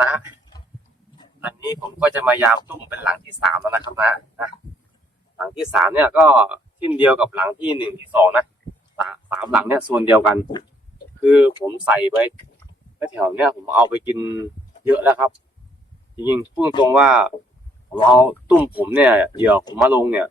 นะครับนะ อันนี้ผมก็จะมายามตุ้มเป็นหลังที่สามแล้วนะครับนะนะหลังที่สามเนี่ยก็เช่นเดียวกับหลังที่หนึ่งที่สองนะสามสามหลังเนี่ยส่วนเดียวกัน คือผมใส่ไว้แถวเนี่ยผมเอาไปกินเยอะแล้วครับ จริงๆพูดตรงๆว่าผมเอาตุ้มผมเนี่ยเหยื่อผมมาลงเนี่ย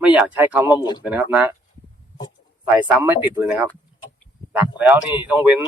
ไม่อยากใช้คำว่าหมดเลยนะครับนะ ใส่ซ้ำไม่ติดเลยนะครับดักแล้วนี่ต้องเว้น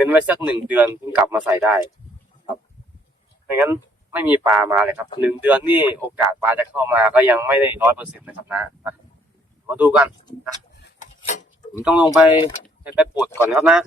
เว้นไว้สักหนึ่งเดือนถึงกลับมาใส่ได้ ครับไม่งั้นไม่มีปลามาเลยครับหนึ่งเดือนนี่โอกาสปลาจะเข้ามาก็ยังไม่ได้ร้อยเปอร์เซ็นต์นะครับนะมาดูกันนะผมต้องลงไปไปปลดก่อนครับนะ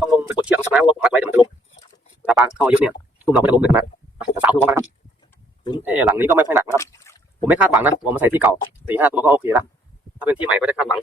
ต้องลงไปกดเชือกนะครับนะว่าผมมัดไว้เดี๋ยวมันจะลงถ้าปลาเข้ามาเยอะเนี่ยตุ้มเราก็จะล้มเลยนะผมจะสาวทุ่มลงมานะครับ เออหลังนี้ก็ไม่ค่อยหนักนะครับ ผมไม่คาดหวังนะผมมาใส่ที่เก่าสี่ห้าตัวก็โอเคละถ้าเป็นที่ใหม่ก็จะคาดหวัง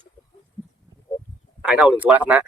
ตายเน่าหนึ่งตัวแล้วครับนะ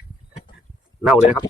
เน่าเลยครับ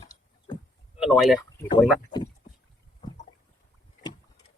ก็ลอยเลยหนึ่งตัวเองนะ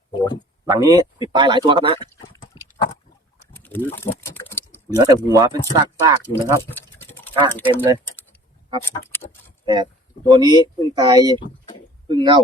โอ้โหหลังนี้ติดตายหลายตัวครับนะเหลือแต่หัวเป็นซากๆอยู่นะครับก้างเต็มเลยครับ แต่ตัวนี้เพิ่งตายเพิ่งเน่า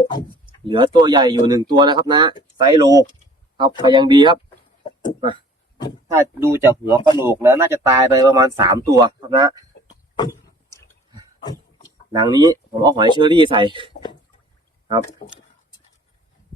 เหลือตัวใหญ่อยู่หนึ่งตัวนะครับนะ ไซโล ครับก็ยังดีครับถ้าดูจากหัวกระโหลกแล้วน่าจะตายไปประมาณสามตัวครับนะ หลังนี้ผมเอาหอยเชอรี่ใส่ ครับ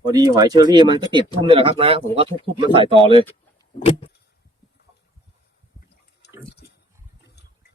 พอดีหอยเชอรี่มันก็ติดทุ่มเลยแหละครับนะ ผมก็ทุบๆมันใส่ต่อเลย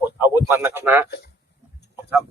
กดอาวุธมันนะครับนะครับ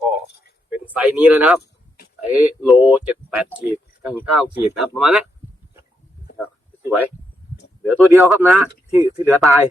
ก็เป็นไซส์นี้เลยนะครับไอ้โลเจ็ดแปดขีด ตั้งเก้าขีดนะครับประมาณนี้สวย เหลือตัวเดียวครับนะ ที่ที่เหลือตาย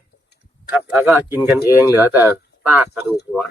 ครับ แล้วก็กินกันเองเหลือแต่ซากกระดูกหัว